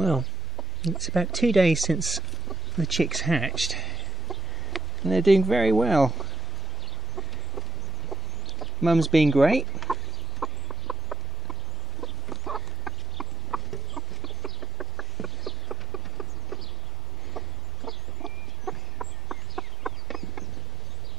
Well, it's about two days since the chicks hatched, and they're doing very well. Mum's been great.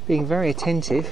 Being very attentive.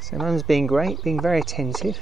So mum's being great, being very attentive.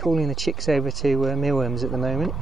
Calling the chicks over to uh, mealworms at the moment.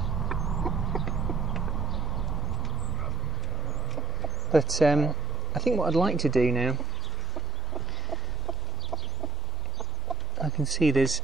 But um, I think what I'd like to do now, I can see there's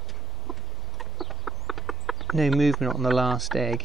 no movement on the last egg.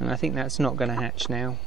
And I think that's not going to hatch now.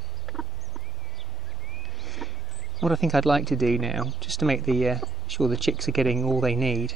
What I think I'd like to do now, just to make the uh, sure the chicks are getting all they need,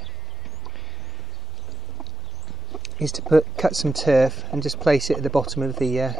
is to put cut some turf and just place it at the bottom of the uh,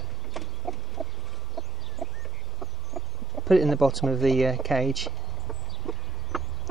put it in the bottom of the uh, cage.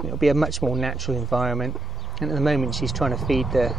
It'll be a much more natural environment. And at the moment, she's trying to feed the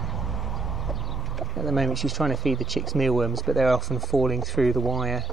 at the moment she's trying to feed the chicks mealworms, but they're often falling through the wire,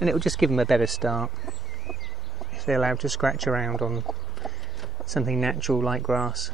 and it will just give them a better start if they're allowed to scratch around on something natural like grass.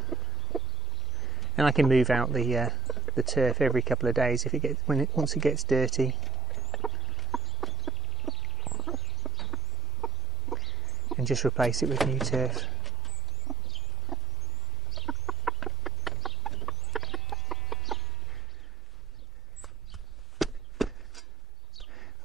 And I can move out the uh, the turf every couple of days if it gets when it once it gets dirty. and just replace it with new turf.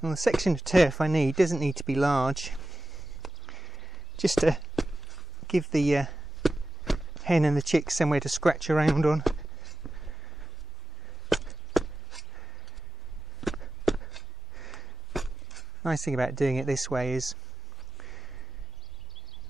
Well, the section of turf I need doesn't need to be large, just to give the uh, hen and the chicks somewhere to scratch around on. Nice thing about doing it this way is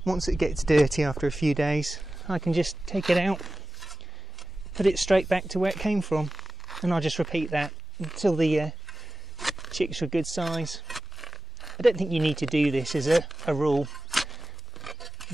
once it gets dirty after a few days, I can just take it out, put it straight back to where it came from, and I'll just repeat that until the uh, chicks are a good size. I don't think you need to do this as a, a rule,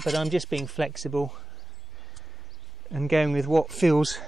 but I'm just being flexible and going with what feels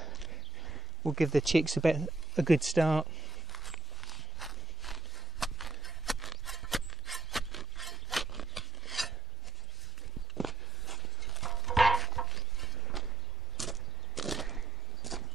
will give the chicks a, bit, a good start.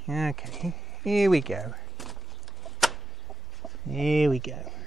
Okay, here we go. Here we go.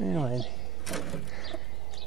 Then,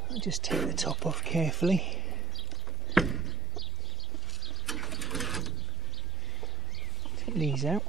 I'll just take the top off carefully. Take these out.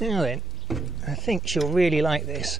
Now then, I think she'll really like this.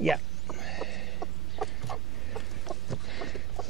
Yeah.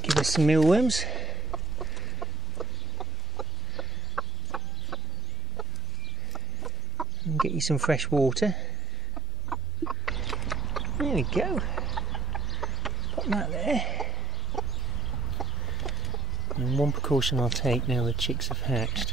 Give her some mealworms. And get you some fresh water. There we go. Put that there. And one precaution I'll take now the chicks have hatched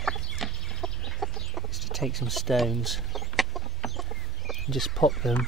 take some stones and just pop them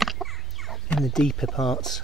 in the deeper parts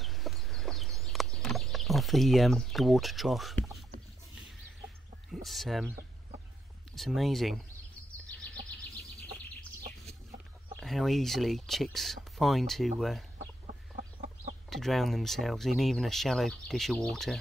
of the um, the water trough. It's um, it's amazing how easily chicks find to uh, to drown themselves in even a shallow dish of water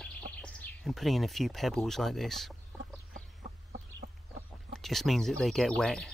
and putting in a few pebbles like this just means that they get wet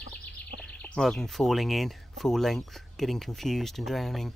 rather than falling in full length, getting confused and drowning.